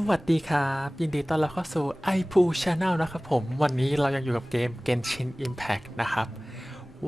สวัสดีครับ ยินดีต้อนรับเข้าสู่ i p o o Channel นะครับผม วันนี้เรายังอยู่กับเกม Genshin Impact นะครับ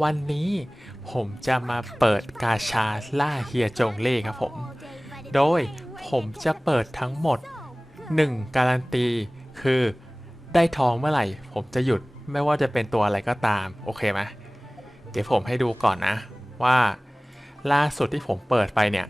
วันนี้ผมจะมาเปิดกาชาล่าเฮียจงเล่ครับผม โดยผมจะเปิดทั้งหมด 1 การันตี คือได้ทองเมื่อไหร่ ผมจะหยุดไม่ว่าจะเป็นตัวอะไรก็ตาม โอเคไหมเดี๋ยวผมให้ดูก่อนนะ ว่าล่าสุดที่ผมเปิดไปเนี่ย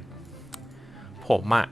ผมอะ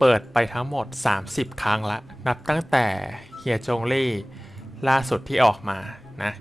เปิดไปทั้งหมด 30 ครั้งละ นับตั้งแต่เฮียจงลี่ล่าสุดที่ออกมานะ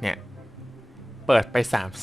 เนี่ย เปิดไป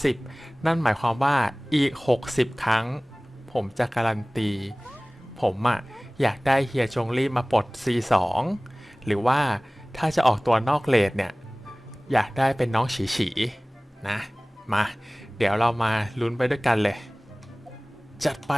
30 นั่นหมายความว่าอีก 60 ครั้ง ผมจะการันตี ผมอะอยากได้เฮียจงลี่มาปลด C2 หรือว่าถ้าจะออกตัวนอกเลดเนี่ย อยากได้เป็นน้องฉีฉีนะ มา เดี๋ยวเรามาลุ้นไปด้วยกันเลย จัดไป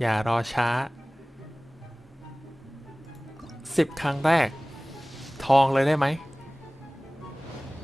อย่ารอช้า 10 ครั้งแรก ทองเลยได้ไหม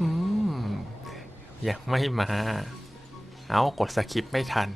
อืม ยังไม่มา เอากดสคริปไม่ทัน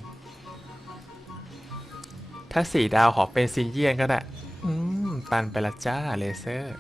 ถ้าสี่ดาวขอเป็นซินเยียนก็ได้ อืม ตันไปละจ้า เลเซอร์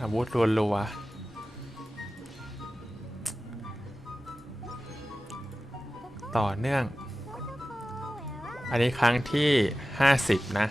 อาวุธรัวๆ ต่อเนื่อง อันนี้ครั้งที่ 50 นะ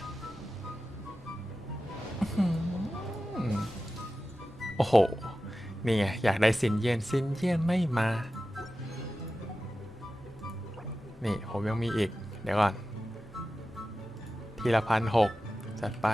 อื้อหือโอ้โห นี่ไง อยากได้ซินเยียนซินเยียนไม่มา นี่ ผมยังมีอีก เดี๋ยวก่อน ทีละพันหกจัดไป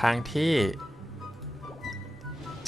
ครั้งที่เ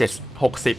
จ็ดหกสิบ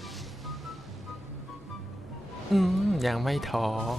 อืม ยังไม่ทอง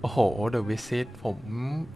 โอ้โห เดอะวิซิตผม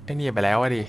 ไอ้นี่ไปแล้วอะดิ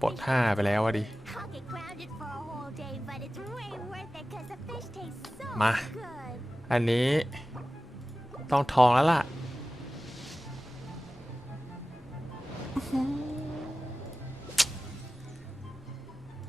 ปลดห้าไปแล้วอะดิ มา อันนี้ต้องทองแล้วล่ะ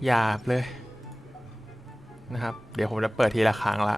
หยาบเลย นะครับ เดี๋ยวผมจะเปิดทีละครั้งละ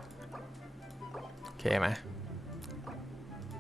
โอเคไหม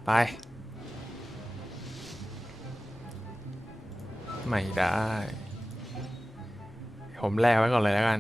ไป ไม่ได้ ผมแลกไว้ก่อนเลยแล้วกัน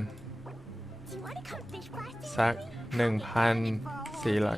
สักหนึ่งพันสี่ร้อย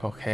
โอเค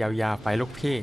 ยาวๆไปลูกพี่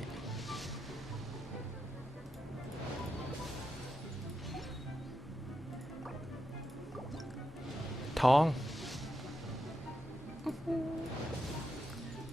ท้อง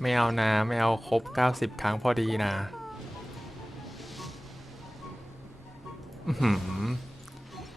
ไม่เอานะ ไม่เอาครบ 90 ครั้งพอดีนะ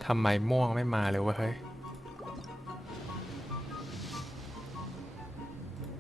ทำไมม่วงไม่มาเลยวะเฮ้ย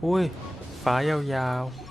อุ้ย ฟ้ายาวๆ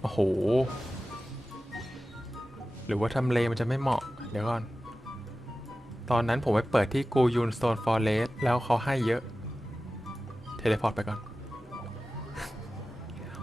โอ้โห หรือว่าทำเลมันจะไม่เหมาะ เดี๋ยวก่อน ตอนนั้นผมไปเปิดที่กูยูนโซนฟอร์เรสแล้วเขาให้เยอะ เทเลพอร์ตไปก่อน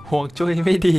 ห่วงจุ้ยไม่ดี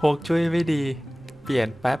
ห่วงจุ้ยไม่ดี เปลี่ยนแป๊บ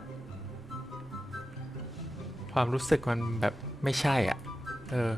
ความรู้สึกมันแบบไม่ใช่อะ เออ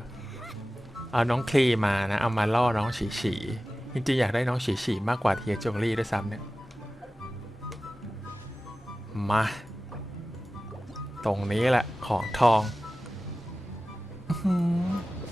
เอาน้องคลีมานะ เอามาล่อน้องฉีฉีจริงๆอยากได้น้องฉีฉีมากกว่าเทียจงลี่ด้วยซ้ำเนี่ย มา ตรงนี้แหละของทอง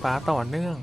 ฟ้าต่อเนื่อง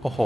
โอ้โห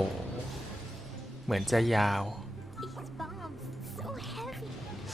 เหมือนจะยาว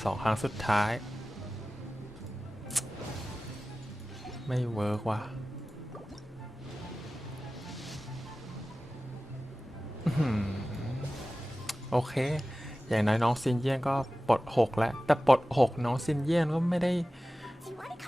สองครั้งสุดท้าย ไม่เวิร์กว่ะโอเค อย่างน้อยน้องซินเยี่ยนก็ปลดหกแล้วแต่ปลดหกน้องซินเยี่ยนก็ไม่ได้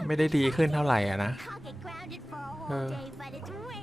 ไม่ได้ดีขึ้นเท่าไหร่อะนะเออ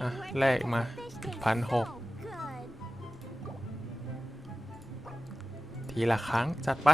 อะแลกมาพันหกทีละครั้งจัดไป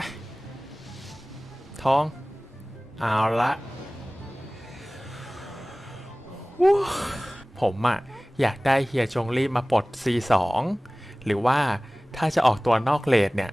ทอง เอาละผมอะอยากได้เฮียจงรีบมาปลด C2 หรือว่าถ้าจะออกตัวนอกเลดเนี่ย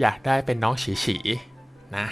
อยากได้เป็นน้องฉีฉีนะ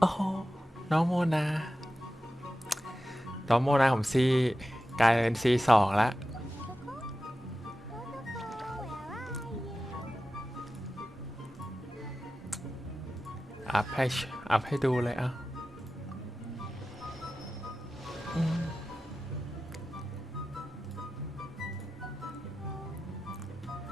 โอ้น้องโมนา น้องโมนาของซีกลายเป็นซีสองแล้ว อัพให้ชอัพให้ดูเลยอะอืม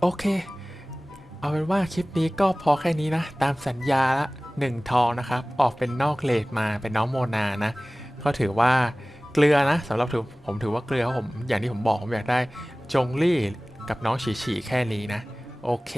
โอเค เอาเป็นว่าคลิปนี้ก็พอแค่นี้นะ ตามสัญญาละหนึ่งทองนะครับ ออกเป็นนอกเลดมาเป็นน้องโมนานะ ก็ถือว่าเกลือนะสำหรับถือผมถือว่าเกลือเพราะผมอย่างที่ผมบอกผมอยากได้จงลี่กับน้องฉีฉีแค่นี้นะ โอเค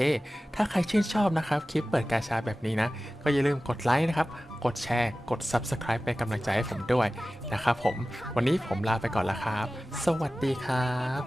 ถ้าใครชื่นชอบนะครับ คลิปเปิดกาชาแบบนี้นะ ก็อย่าลืมกดไลค์นะครับ กดแชร์ กด Subscribe เป็นกำลังใจให้ผมด้วยนะครับผม วันนี้ผมลาไปก่อนละครับ สวัสดีครับ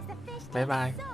บ๊ายบาย